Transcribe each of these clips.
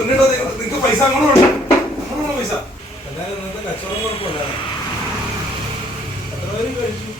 പൊന്നിട്ടോ നിങ്ങക്ക് പൈസ അങ്ങോട്ട് വേണം അങ്ങോട്ട് വേണം പൈസ. എന്തായാലും ഇന്നത്തെ കച്ചവടം കുഴപ്പമില്ല. എത്ര പേര് കഴിച്ചു?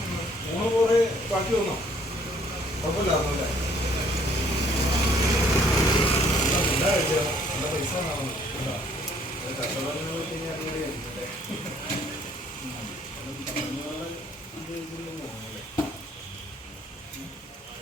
മൂന്ന് പോരെ ബാക്കി വന്നോ? കുഴപ്പമില്ലായിരുന്നല്ലേ നല്ല പൈസ വേണം. പോയി കഴിഞ്ഞാൽ പോകണല്ലേ?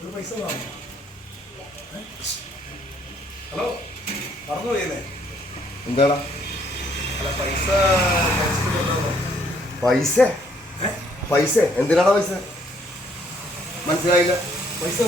ഒരു പൈസ വേണം. ഹലോ? മറന്നു എന്താടാ? പൈസ? പൈസ? പൈസ? എന്തിനാടാ പൈസ? മനസ്സിലായില്ല. പൈസ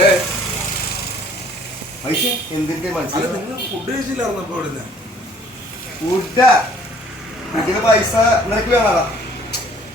ഏ? പൈസ? എന്തിന്റെ മനസ്സിലായി ഫുഡ് കഴിച്ചില്ലായിരുന്നു അപ്പൊ ഇവിടുന്ന് ഫുഡ ഇതിന് പൈസ നിനക്ക് വേണടാ?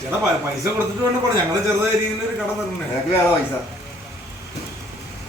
ചേട്ടാ പൈസ കൊടുത്തിട്ട് വേണ്ട പോണം. ഞങ്ങൾ ചെറുതായ രീതിയിൽ ഒരു കട തരണേ. നിനക്ക് വേണോ പൈസ?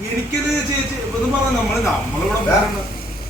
എനിക്കത് ചേച്ചി ഇതൊന്നും പറഞ്ഞ നമ്മൾ നമ്മളിവിടെ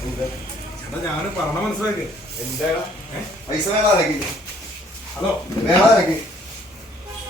ചേട്ടാ പറഞ്ഞ മനസ്സിലാക്കി. എന്താടാ പൈസ വേണോ ഹലോ. വേണോ നിനക്ക്?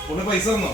പുള്ളി പൈസ തന്നോ?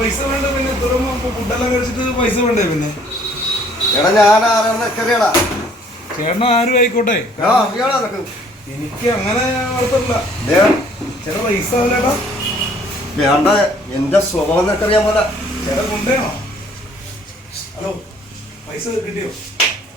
പൈസ വേണ്ട പിന്നെ. ഫുഡെല്ലാം കഴിച്ചിട്ട് പൈസ വേണ്ടേ പിന്നെ? എടാ ഞാൻ ആരാണെന്ന് എനിക്കറിയാടാ. ചേട്ടൻ ആരും ആയിക്കോട്ടെ. എനിക്ക് അങ്ങനെ ചേട്ടാ പൈസ ആവില്ലേട്ടാ വേണ്ട എന്റെ സ്വഭാവം നിനക്കറിയാൻ പോലെ ചേട്ടാ കൊണ്ടേണോ ഹലോ. പൈസ കിട്ടിയോ?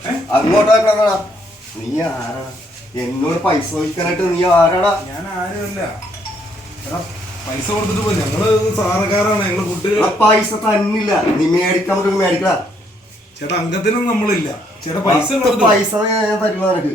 ഏ? നീ ആരാടാ എന്നോട് പൈസ ചോദിക്കാനായിട്ട് നീ ആരാടാ? ഞാൻ ആരുമല്ല. പൈസ കൊടുത്തിട്ട് പോയി. ഞങ്ങൾ സാറക്കാരാണ് ഞങ്ങൾ ഫുഡ് പൈസ തന്നില്ല. നീ മേടിക്കാൻ പറ്റും മേടിക്കടാ. ചേട്ടാ അംഗത്തിനും നമ്മളില്ല. ചേട്ടാ പൈസ പൈസ ഞാൻ നിനക്ക്.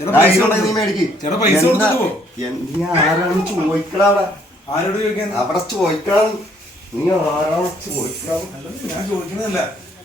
ഉണ്ടെങ്കിൽ നീ കൊടുത്തിട്ട് മേടിക്ക്. ചേട്ടാ പൈസ എന്താ- കൊടുത്തിട്ട് പോ. നീ ആരാണ് ചോദിക്കടാ അവിടെ. ആരോട് ചോദിക്കാൻ? അവിടെ ചോദിക്കടാ നീ. ആരാണ് ഞാൻ ചോദിക്കുന്നതല്ല.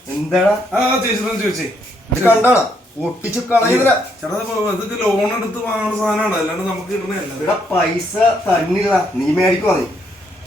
എന്താടാ? ആ ചേച്ചി ചോദിച്ചേ ഇത് കണ്ടാടാ ഒട്ടിച്ചു കളയുന്നില്ല ചേട്ടാ ഇതൊക്കെ ലോൺ എടുത്ത് വാങ്ങുന്ന സാധനമാണ്. അല്ലാണ്ട് നമുക്ക് കിട്ടണല്ല ഇവിടെ പൈസ തന്നില്ല നീ മേടിക്കുവാ നീ?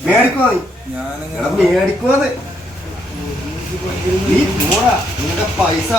മേടിക്കുവാ നീ? ഞാനങ്ങനെ മേടിക്കുവാ നീ നീ പോടാ. നിന്റെ പൈസ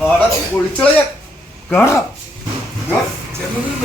കട പൊളിച്ചളയാ കട. ഞാൻ ചേട്ടനൊരു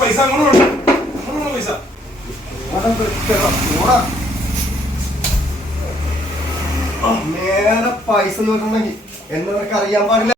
പൈസ നേരെ പൈസ നോക്കണമെങ്കിൽ. എന്നവർക്ക് അറിയാൻ പാടില്ല.